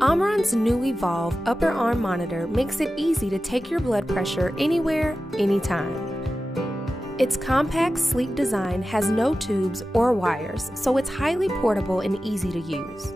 Omron's new Evolve upper arm monitor makes it easy to take your blood pressure anywhere, anytime. Its compact, sleek design has no tubes or wires, so it's highly portable and easy to use.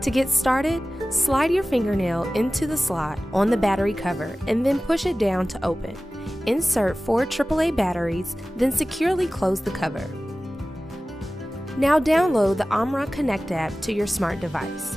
To get started, slide your fingernail into the slot on the battery cover and then push it down to open. Insert four AAA batteries, then securely close the cover. Now download the Omron Connect app to your smart device.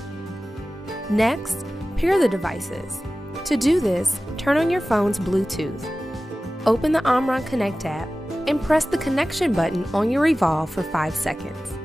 Next, pair the devices. To do this, turn on your phone's Bluetooth. Open the Omron Connect app and press the connection button on your Evolve for 5 seconds.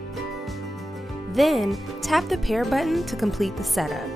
Then, tap the pair button to complete the setup.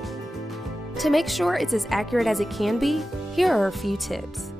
To make sure it's as accurate as it can be, here are a few tips.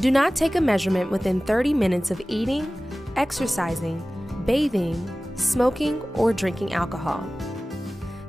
Do not take a measurement within 30 minutes of eating, exercising, bathing, smoking, or drinking alcohol.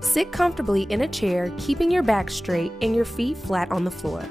Sit comfortably in a chair, keeping your back straight and your feet flat on the floor.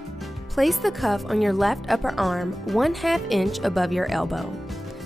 Place the cuff on your left upper arm one half inch above your elbow.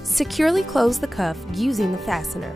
Securely close the cuff using the fastener.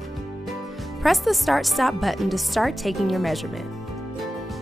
Press the Start Stop button to start taking your measurement.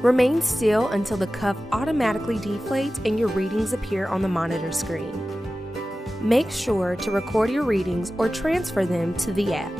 Remain still until the cuff automatically deflates and your readings appear on the monitor screen. Make sure to record your readings or transfer them to the app.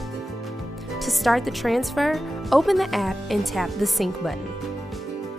To start the transfer, open the app and tap the sync button.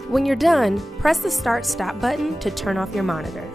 When you're done, press the Start Stop button to turn off your monitor.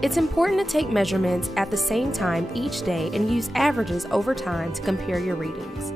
It's important to take measurements at the same time each day and use averages over time to compare your readings.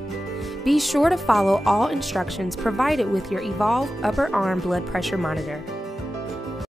Be sure to follow all instructions provided with your Evolve upper arm blood pressure monitor.